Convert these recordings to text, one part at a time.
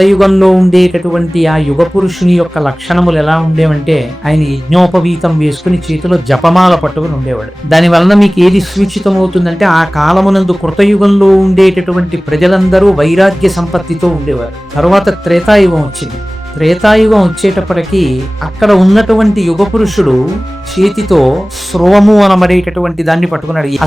యుగంలో ఉండేటటువంటి ఆ యుగ పురుషుని యొక్క లక్షణములు ఎలా ఉండేవంటే ఆయన యజ్ఞోపవీతం వేసుకుని చేతిలో జపమాల పట్టుకుని ఉండేవాడు. దాని వలన మీకు ఏది సూచితం అవుతుందంటే ఆ కాలమునందు కృతయుగంలో ఉండేటటువంటి ప్రజలందరూ వైరాగ్య సంపత్తితో ఉండేవారు. తర్వాత త్రేతాయుగం వచ్చింది. త్రేతాయుగం వచ్చేటప్పటికి అక్కడ ఉన్నటువంటి యుగ పురుషుడు చేతితో స్రువము అనబడేటటువంటి దాన్ని పట్టుకున్నాడు. ఆ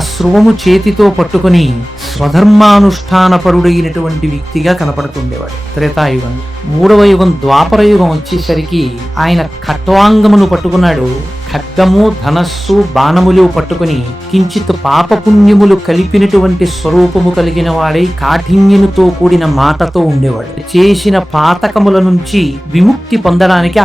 స్రువము చేతితో పట్టుకుని స్వధర్మానుష్ఠాన పరుడైనటువంటి వ్యక్తిగా కనపడుతుండేవాడు. త్రేతాయుగం మూడవ యుగం ద్వాపర యుగం వచ్చేసరికి ఆయన ఖట్వాంగమును పట్టుకున్నాడు. ఖడ్గము ధనస్సు బాణములు పట్టుకుని కించిత్ పాపపుణ్యములు కలిపినటువంటి స్వరూపము కలిగిన వాడై కాఠిన్యముతో కూడిన మాటతో ఉండేవాడు. చేసిన పాతకముల నుంచి విముక్తి పొందడానికి ఆ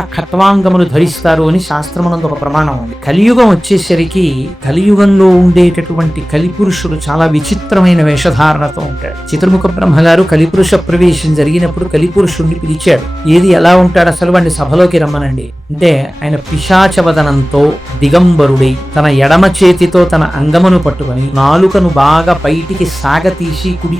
ఖట్వాంగములు ధరిస్తారు అని శాస్త్రమునందు ఒక ప్రమాణం ఉంది. కలియుగం వచ్చేసరికి కలియుగంలో ఉండేటటువంటి కలిపురుషుడు చాలా విచిత్రమైన వేషధారణతో ఉంటాడు. చిత్రముఖ బ్రహ్మగారు కలిపురుష ప్రవేశం జరిగినప్పుడు కలిపురుషుణ్ణి పిలిచాడు. ఏది ఎలా ఉంటాడు అసలు వాడిని సభలోకి రమ్మనండి. అంటే ఆయన పిశాచవదనంతో దిగంబరుడై తన ఎడమ చేతితో తన అంగమును పట్టుకొని నాలుకను బాగా బయటికి సాగతీసి కుడి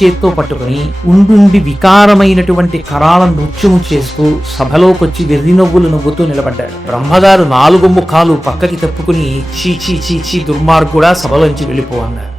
చేత్తో పట్టుకొని ఉండుండి వికారమైనటువంటి కరాల నృత్యము చేస్తూ సభలోకొచ్చి వెర్రి నవ్వులు నవ్వుతూ నిలబడ్డాడు. బ్రహ్మగారు నాలుగు ముఖాలు పక్కకి తప్పుకుని చీచీ చీచీ దుర్మార్గుడా సభలోంచి వెళ్ళిపోవన్నారు